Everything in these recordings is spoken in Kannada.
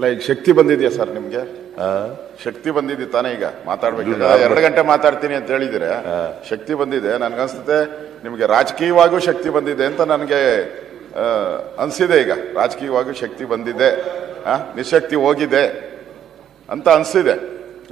ಅಲ್ಲ ಈಗ ಶಕ್ತಿ ಬಂದಿದೆಯಾ ಸರ್ ನಿಮ್ಗೆ? ಆ? ಶಕ್ತಿ ಬಂದಿದೆ ತಾನೇ ಈಗ? ಮಾತಾಡ್ಬೇಕು. ಎರಡು ಗಂಟೆ ಮಾತಾಡ್ತೀನಿ ಅಂತ ಹೇಳಿದ್ರೆ ಶಕ್ತಿ ಬಂದಿದೆ. ನನ್ಗನ್ಸುತ್ತೆ ನಿಮ್ಗೆ ರಾಜಕೀಯವಾಗೂ ಶಕ್ತಿ ಬಂದಿದೆ ಅಂತ ನನಗೆ ಆ, ಅನ್ಸಿದೆ ಈಗ. ರಾಜಕೀಯವಾಗೂ ಶಕ್ತಿ ಬಂದಿದೆ. ಆ, ನಿಶಕ್ತಿ ಹೋಗಿದೆ ಅಂತ ಅನ್ಸಿದೆ.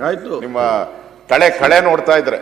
ಆಯ್ತು. ನಿಮ್ಮ ಕಳೆ ಕಳೆ ನೋಡ್ತಾ ಇದ್ರೆ.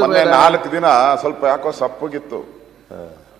ಮೊನ್ನೆ ನಾಲ್ಕು ದಿನ ಸ್ವಲ್ಪ ಯಾಕೋ ಸಪ್ಪಗಿತ್ತು.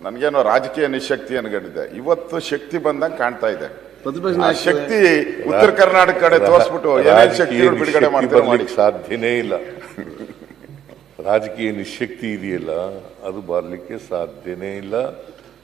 ನನ್ಗೇನೋ ರಾಜಕೀಯ ನಿಶಕ್ತಿ ಅನ್ಕೊಂಡಿದ್ದೆ. ಇವತ್ತು ಶಕ್ತಿ ಬಂದಂಗೆ ಕಾಣ್ತಾ ಇದೆ. ಶಕ್ತಿ ಉತ್ತರ ಕರ್ನಾಟಕ ಕಡೆ ತೋರಿಸ್ಬಿಟ್ಟು ಏನೇನ್ ಶಕ್ತಿ ಬಿಡುಗಡೆ ಮಾಡ್ತಾರೆ ಮಾಡಿ. ಸಾಧ್ಯನೇ ಇಲ್ಲ. ರಾಜಕೀಯ ನಿಶಕ್ತಿ ಇದೆಯಲ್ಲ ಅದು ಬರಲಿಕ್ಕೆ ಸಾಧ್ಯನೇ ಇಲ್ಲ.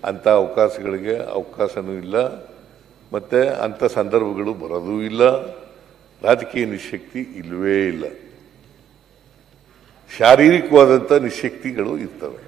ಅಂತ ಅವಕಾಶಗಳಿಗೆ ಅವಕಾಶನೂ ಇಲ್ಲ. ಮತ್ತೆ ಅಂತ ಸಂದರ್ಭಗಳು ಬರೋದೂ ಇಲ್ಲ. ರಾಜಕೀಯ ನಿಶಕ್ತಿ ಇಲ್ಲವೇ ಇಲ್ಲ. ಶಾರೀರಿಕವಾದಂಥ ನಿಶಕ್ತಿಗಳು ಇರ್ತವೆ.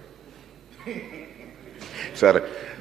Sir.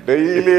Daily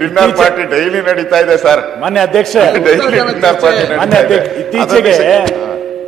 dinner party daily ನಡೀತಾ ಇದೆ ಸರ್. ಮಾನ್ಯ ಅಧ್ಯಕ್ಷ. ಡೈಲಿ ಡಿನ್ನರ್ ಪಾರ್ಟಿ ಮಾನ್ಯ ಅಧ್ಯಕ್ಷ ಇತ್ತೀಚೆಗೆ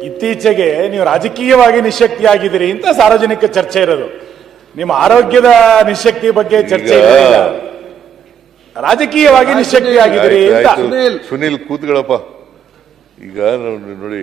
ಇತ್ತೀಚೆಗೆ ನೀವು ರಾಜಕೀಯವಾಗಿ ನಿಶಕ್ತಿಯಾಗಿದ್ದೀರಿ ಅಂತ ಸಾರ್ವಜನಿಕ ಚರ್ಚೆ ಇರೋದು. ನಿಮ್ಮ ಆರೋಗ್ಯದ ನಿಶಕ್ತಿ ಬಗ್ಗೆ ಚರ್ಚೆ ಇಲ್ಲ. ರಾಜಕೀಯವಾಗಿ ನಿಶಕ್ತಿಯಾಗಿದ್ದೀರಿ ಆಗಿದ್ರಿ ಅಂತ. ಸುನೀಲ್. ಕೂತ್ಗಳಪ್ಪ ಈಗ ನೋಡಿ ನೋಡಿ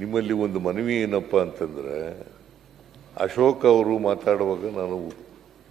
ನಿಮ್ಮಲ್ಲಿ ಒಂದು ಮನವಿ ಏನಪ್ಪ ಅಂತಂದ್ರೆ ಅಶೋಕ್ ಅವರು ಮಾತಾಡುವಾಗ ನಾನು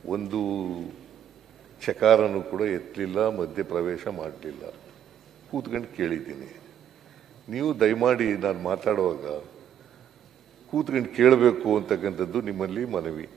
ಒಂದು ಚಕಾರನು ಕೂಡ ಎತ್ತಲಿಲ್ಲ ಮಧ್ಯ ಪ್ರವೇಶ ಮಾಡಲಿಲ್ಲ. ಕೂತ್ಕೊಂಡು ಕೇಳಿದ್ದೀನಿ. ನೀವು ದಯಮಾಡಿ ನಾನು ಮಾತಾಡುವಾಗ ಕೂತ್ಕೊಂಡು ಕೇಳಬೇಕು ಅಂತಕ್ಕಂಥದ್ದು ನಿಮ್ಮಲ್ಲಿ ಮನವಿ.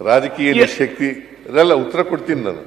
ರಾಜಕೀಯ ನಿಶಕ್ತಿ ಅದೆಲ್ಲ ಉತ್ತರ ಕೊಡ್ತೀನಿ ನಾನು.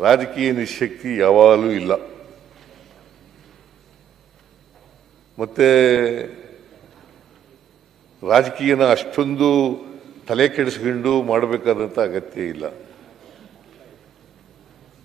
ರಾಜಕೀಯ ನಿಶಕ್ತಿ ಯಾವಾಗಲೂ ಇಲ್ಲ. ಮತ್ತೆ ರಾಜಕೀಯನ ಅಷ್ಟೊಂದು ತಲೆ ಕೆಡಿಸ್ಕೊಂಡು ಮಾಡಬೇಕಾದಂಥ ಅಗತ್ಯ ಇಲ್ಲ.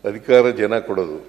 ಅಧಿಕಾರ ಜನ ಕೊಡೋದು.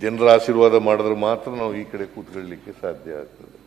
ಜನರ ಆಶೀರ್ವಾದ ಮಾಡಿದ್ರೆ ಮಾತ್ರ ನಾವು ಈ ಕಡೆ ಕೂತ್ಕೊಳ್ಳಲಿಕ್ಕೆ ಸಾಧ್ಯ ಆಗ್ತದೆ.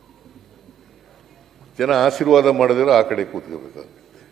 ಜನ ಆಶೀರ್ವಾದ ಮಾಡಿದ್ರೆ ಆ ಕಡೆ ಕೂತ್ಕೋಬೇಕಾಗುತ್ತೆ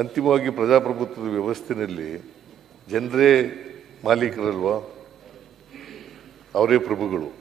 ಅಂತಿಮವಾಗಿ ಪ್ರಜಾಪ್ರಭುತ್ವದ ವ್ಯವಸ್ಥೆಯಲ್ಲಿ ಜನರೇ ಮಾಲೀಕರಲ್ವಾ? ಅವರೇ ಪ್ರಭುಗಳು.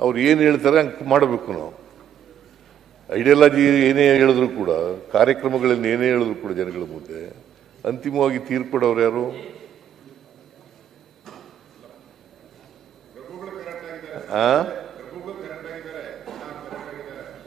ಅವ್ರು ಏನು ಹೇಳ್ತಾರೆ ಹಂಗೆ ಮಾಡಬೇಕು ನಾವು. ಐಡಿಯಾಲಜಿ ಏನೇ ಹೇಳಿದ್ರು ಕೂಡ, ಕಾರ್ಯಕ್ರಮಗಳಲ್ಲಿ ಏನೇ ಹೇಳಿದ್ರು ಕೂಡ ಜನಗಳ ಮುಂದೆ ಅಂತಿಮವಾಗಿ ತೀರ್ಪು ಕೊಡೋರು ಯಾರು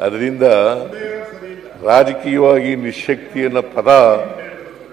ಅದರಿಂದ ರಾಜಕೀಯವಾಗಿ ನಿಶಕ್ತಿ ಅನ್ನೋ ಪದ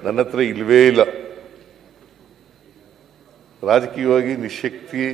ನನ್ನ ಹತ್ರ ಇಲ್ವೇ ಇಲ್ಲ. ರಾಜಕೀಯವಾಗಿ ನಿಶಕ್ತಿ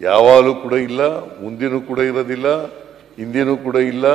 ಯಾವಾಗಲೂ ಕೂಡ ಇಲ್ಲ, ಮುಂದಿನೂ ಕೂಡ ಇರೋದಿಲ್ಲ. ಹಿಂದೆನೂ ಕೂಡ ಇಲ್ಲ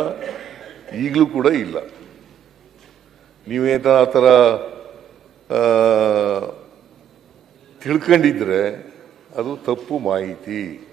ಈಗಲೂ ಕೂಡ ಇಲ್ಲ. ನೀವೇನ ಆ ಥರ ಆ, ತಿಳ್ಕೊಂಡಿದ್ರೆ ಅದು ತಪ್ಪು ಮಾಹಿತಿ.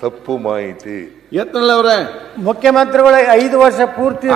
ತಪ್ಪು ಮಾಹಿತಿ. ಎತ್ತಲ್ಲ ಅವರೇ. ಮುಖ್ಯಮಂತ್ರಿಗಳು ಐದು ವರ್ಷ ಪೂರ್ತಿ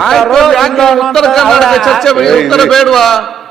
ಚರ್ಚೆ ಬೇಡವಾ?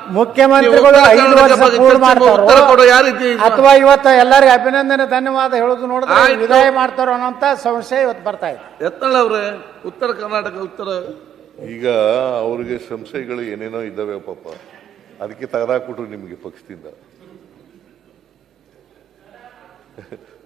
ಮುಖ್ಯಮಂತ್ರಿಗಳು ಐದು ವರ್ಷ ಪೂರ್ಣ ಉತ್ತರ ಮಾಡ್ತಾರೋ? ಕೊಡೋ ಯಾವ ರೀತಿ ಅಥವಾ ಇವತ್ತು ಎಲ್ಲರಿಗೂ ಅಭಿನಂದನೆ ಧನ್ಯವಾದ ಹೇಳುದು ನೋಡಿದ್ರೆ. ವಿದಾಯ ಮಾಡ್ತಾರೋ ಅನ್ನೋಂತ ಸಂಶಯ ಇವತ್ತು ಬರ್ತಾ ಇದೆ. ಎತ್ತಳ ಅವರೇ ಉತ್ತರ ಕರ್ನಾಟಕ ಉತ್ತರ. ಈಗ ಅವ್ರಿಗೆ ಸಂಶಯಗಳು ಏನೇನೋ ಇದ್ದಾವೆ ಪಾಪ. ಅದಕ್ಕೆ ತೆಗೆದಾಕ್ಬಿಟ್ರು ನಿಮಗೆ ಪಕ್ಷದಿಂದ.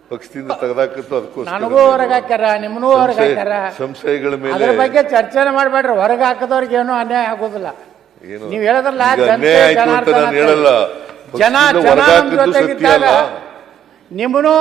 ಪಕ್ಷದಿಂದ ತೆಗೆದಾಕತ್ತು ಅದಕ್ಕೋಸ್ಕರ ನನಗೂ ಹೊರಗೆ ಹಾಕ್ಯಾರ ನಿಮ್ಮನ್ನೂ ಹೊರಗೆ ಸಂಶಯ- ಹಾಕ್ಯಾರ. ಸಂಶಯಗಳ ಮೇಲೆ ಅದ್ರ ಬಗ್ಗೆ ಚರ್ಚೆನೆ ಮಾಡಬೇಡ್ರಿ. ಹೊರಗೆ ಹಾಕದವ್ರಿಗೆ ಏನೂ ಅನ್ಯಾಯ ಆಗೋದಿಲ್ಲ. ನೀವ್ ನಾನು ಹೇಳಲ್ಲ. ಜನ ಅಲ್ಲ. ನಿಮ್ಮನು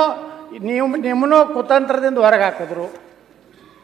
ನೀವು ನಿಮ್ಮನು ಕುತಂತ್ರದಿಂದ ಹೊರಗೆ ಹಾಕಿದ್ರು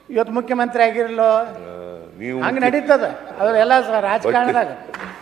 ಇವತ್ತು ಮುಖ್ಯಮಂತ್ರಿ ಆಗಿರಲ್ಲೋ? ಆ, ನೀವು ಹಂಗ ನಡೀತದ. ಅದೆಲ್ಲ ರಾಜಕಾರಣದಾಗ.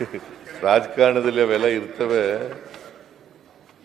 ರಾಜಕಾರಣದಲ್ಲಿ ಅವೆಲ್ಲ ಇರ್ತವೆ.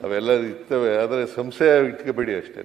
ಅವೆಲ್ಲ ಇರ್ತವೆ. ಆದರೆ ಸಂಶಯ ಇಟ್ಕೋಬೇಡಿ ಅಷ್ಟೇ.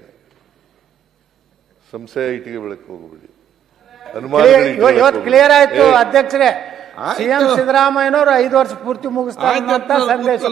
ಸಂಶಯ ಇಟ್ಟಿಗೆ ಬೆಳಕು ಹೋಗಬೇಡಿ. ಅನುಮಾನ ಇವತ್ತು ಕ್ಲಿಯರ್ ಆಯ್ತು ಅಧ್ಯಕ್ಷರೇ. ಸಿಎಂ ಸಿದ್ದರಾಮಯ್ಯನವರು ಐದು ವರ್ಷ ಪೂರ್ತಿ ಮುಗಿಸ್ತಾರೆ ಅಂತ ಸಂದೇಶ.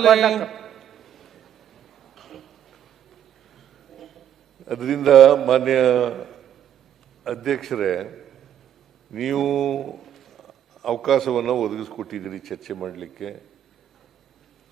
ಅದರಿಂದ ಮಾನ್ಯ ಅಧ್ಯಕ್ಷರೇ ನೀವು ಅವಕಾಶವನ್ನು ಒದಗಿಸ್ಕೊಟ್ಟಿದ್ದೀರಿ ಚರ್ಚೆ ಮಾಡಲಿಕ್ಕೆ.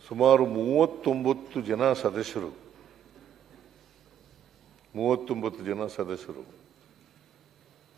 ಸುಮಾರು ಮೂವತ್ತೊಂಬತ್ತು ಜನ ಸದಸ್ಯರು ಮೂವತ್ತೊಂಬತ್ತು ಜನ ಸದಸ್ಯರು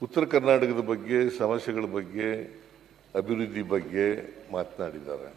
ಉತ್ತರ ಕರ್ನಾಟಕದ ಬಗ್ಗೆ ಸಮಸ್ಯೆಗಳ ಬಗ್ಗೆ ಅಭಿವೃದ್ಧಿ ಬಗ್ಗೆ ಮಾತನಾಡಿದ್ದಾರೆ.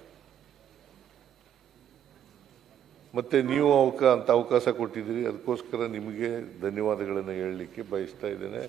ಮತ್ತೆ ನೀವು ಅವಕ, ಅಂತ ಅವಕಾಶ ಕೊಟ್ಟಿದ್ದೀರಿ, ಅದಕ್ಕೋಸ್ಕರ ನಿಮಗೆ ಧನ್ಯವಾದಗಳನ್ನು ಹೇಳಲಿಕ್ಕೆ ಬಯಸ್ತಾ ಇದ್ದೇನೆ.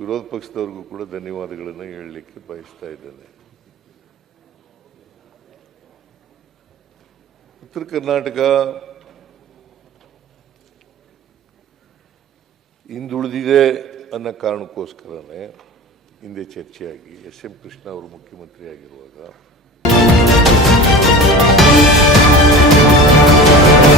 ವಿರೋಧ ಪಕ್ಷದವ್ರಿಗೂ ಕೂಡ ಧನ್ಯವಾದಗಳನ್ನು ಹೇಳಲಿಕ್ಕೆ ಬಯಸ್ತಾ ಇದ್ದೇನೆ. ಉತ್ತರ ಕರ್ನಾಟಕ ಹಿಂದುಳಿದಿದೆ ಅನ್ನೋ ಕಾರಣಕ್ಕೋಸ್ಕರನೇ ಹಿಂದೆ ಚರ್ಚೆಯಾಗಿ ಎಸ್ ಎಂ ಕೃಷ್ಣ ಅವರು ಮುಖ್ಯಮಂತ್ರಿ ಆಗಿರುವಾಗ